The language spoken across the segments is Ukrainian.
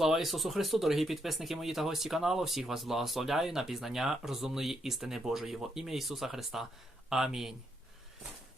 Слава Ісусу Христу, дорогі підписники мої та гості каналу. Всіх вас благословляю на пізнання розумної істини Божої во ім'я Ісуса Христа. Амінь.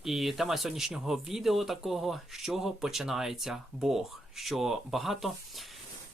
І тема сьогоднішнього відео такого, з чого починається Бог. Що багато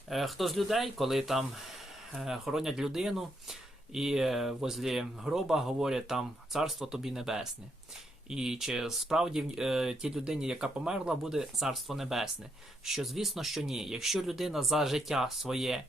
е, хто з людей, коли там е, хоронять людину і е, возле гроба говорять там царство тобі небесне. І чи справді е, тій людині, яка померла, буде царство небесне? Що звісно, що ні. Якщо людина за життя своє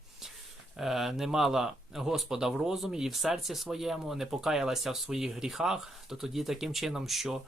е, не мала Господа в розумі і в серці своєму, не покаялася в своїх гріхах, то тоді таким чином, що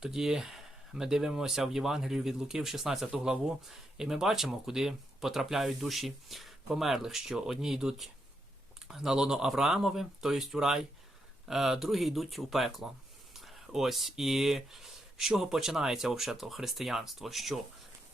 тоді ми дивимося в Євангелію від Луки в 16 главу, і ми бачимо, куди потрапляють душі померлих, що одні йдуть на лоно Авраамове, тобто у рай, е, другі йдуть у пекло. Ось і з чого починається взагалі християнство? Що,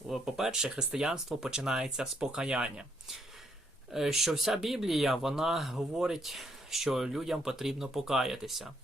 по-перше, християнство починається з покаяння. Е, Що вся Біблія вона говорить, що людям потрібно покаятися.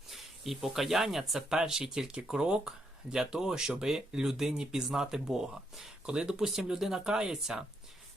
І покаяння це перший тільки крок для того, щоб людині пізнати Бога. Коли, допустимо, людина кається,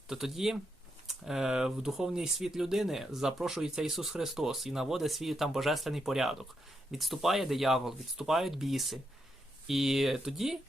то тоді е, в духовний світ людини запрошується Ісус Христос і наводить свій там божественний порядок. Відступає диявол, відступають біси. І тоді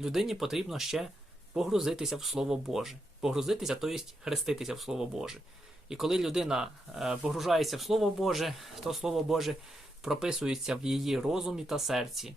людині потрібно ще погрузитися в Слово Боже. Погрузитися, тобто хреститися в Слово Боже. І коли людина е, погружається в Слово Боже, то Слово Боже прописується в її розумі та серці.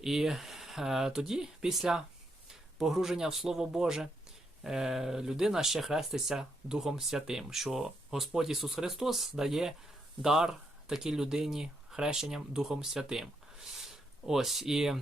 І е, тоді, після погруження в Слово Боже, е, людина ще хреститься Духом Святим, що Господь Ісус Христос дає дар такій людині хрещенням Духом Святим. Ось і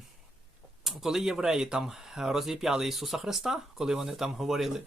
коли євреї там розіп'яли Ісуса Христа, коли вони там говорили,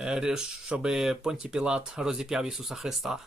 е, щоб Понті Пілат розіп'яв Ісуса Христа,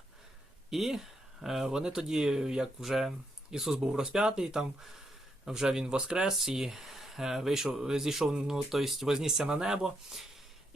і е, вони тоді, як вже Ісус був розп'ятий, там вже Він воскрес і е, вийшов, зійшов, ну, тобто вознісся на небо.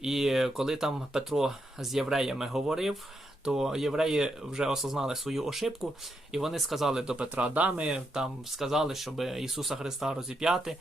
І коли там Петро з євреями говорив, то євреї вже осознали свою ошибку, і вони сказали до Петра, да, ми там сказали, щоб Ісуса Христа розіп'яти.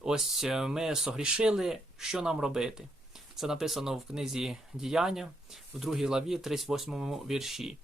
Ось е, ми согрішили, що нам робити? Це написано в книзі Діяння, в другій главі, 38 вірші,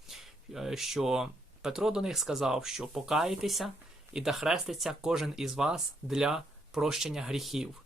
е, що Петро до них сказав, що покаєтеся і да хреститься кожен із вас для прощення гріхів.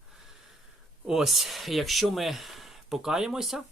Ось, якщо ми покаємося,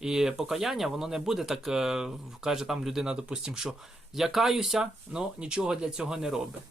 і покаяння, воно не буде так, е, каже там людина, допустимо, що я каюся, але нічого для цього не робить.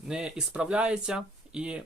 Не ісправляється і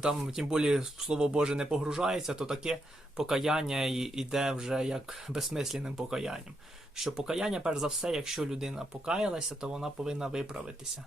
там, тим більше, слово Боже не погружається, то таке покаяння йде вже як безсмисленним покаянням. Що покаяння, перш за все, якщо людина покаялася, то вона повинна виправитися.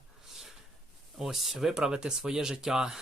Ось, виправити своє життя,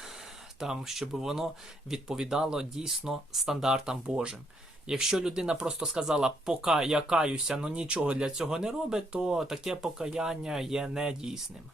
там, щоб воно відповідало дійсно стандартам Божим. Якщо людина просто сказала пока я каюся, але нічого для цього не робить, то таке покаяння є недійсним.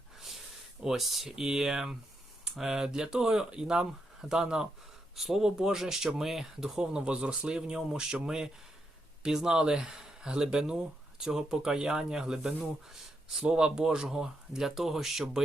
Ось. І е, для того і нам дано Слово Боже, щоб ми духовно возросли в ньому, щоб ми пізнали глибину цього покаяння, глибину Слова Божого, для того, щоб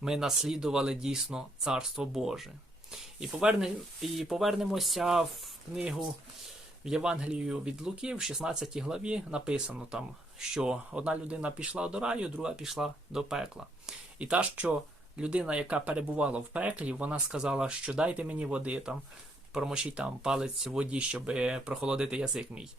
ми наслідували дійсно Царство Боже. І, поверне, і повернемося в книгу. В Євангелію від Луки, в 16 главі, написано там, що одна людина пішла до раю, друга пішла до пекла. І та, що людина, яка перебувала в пеклі, вона сказала, що дайте мені води, там, промочіть там палець в воді, щоб прохолодити язик мій.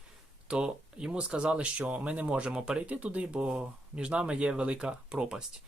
То йому сказали, що ми не можемо перейти туди, бо між нами є велика пропасть.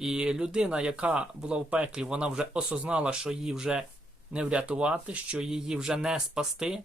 І людина, яка була в пеклі, вона вже осознала, що її вже не врятувати, що її вже не спасти.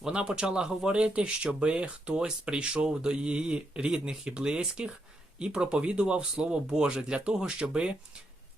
Вона почала говорити, щоби хтось прийшов до її рідних і близьких і проповідував Слово Боже для того, щоби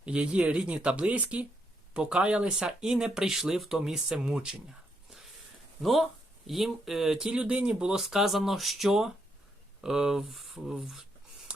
її рідні та близькі покаялися і не прийшли в то місце мучення. Ну, їм е, тій людині було сказано, що, е,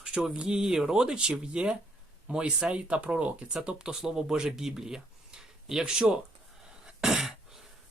що в її родичів є Мойсей та пророки. Це тобто Слово Боже Біблія. Якщо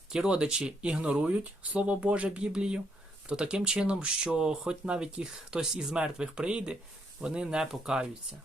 ті родичі ігнорують Слово Боже Біблію, то таким чином, що хоч навіть їх хтось із мертвих прийде, вони не покаються.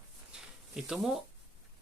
І тому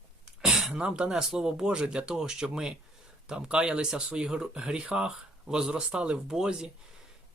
нам дане Слово Боже для того, щоб ми там каялися в своїх гріхах, возростали в Бозі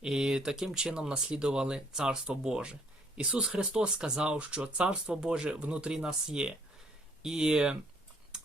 і таким чином наслідували Царство Боже. Ісус Христос сказав, що Царство Боже внутрі нас є. І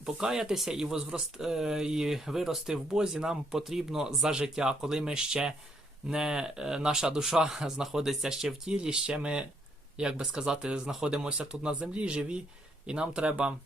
покаятися і, возврост... е, і вирости в Бозі нам потрібно за життя, коли ми ще не е, наша душа знаходиться ще в тілі, ще ми, як би сказати, знаходимося тут на землі, живі, і нам треба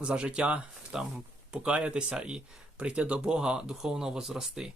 за життя там покаятися і прийти до Бога духовно возрости.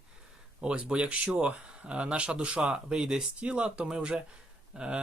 Ось, бо якщо е, наша душа вийде з тіла, то ми вже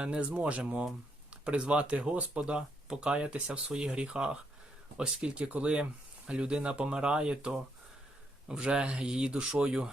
не зможемо призвати Господа, покаятися в своїх гріхах, оскільки коли людина помирає, то вже її душою,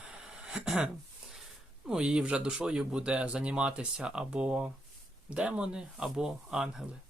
ну, її вже душою буде займатися або демони, або ангели.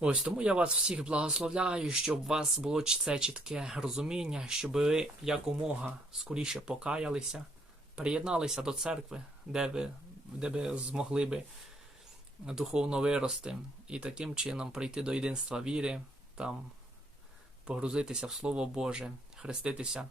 Ось тому я вас всіх благословляю, щоб у вас було це чітке розуміння, щоб ви якомога скоріше покаялися, приєдналися до церкви, де ви, де ви змогли би духовно вирости, і таким чином прийти до єдинства віри, там погрузитися в Слово Боже, хреститися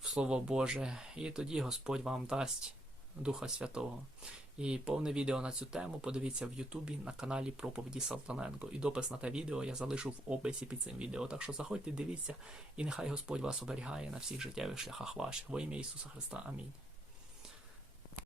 в Слово Боже, і тоді Господь вам дасть Духа Святого. І повне відео на цю тему подивіться в Ютубі на каналі Проповіді Салтаненко. І допис на те відео я залишу в описі під цим відео. Так що заходьте, дивіться, і нехай Господь вас оберігає на всіх життєвих шляхах ваших. Во ім'я Ісуса Христа. Амінь.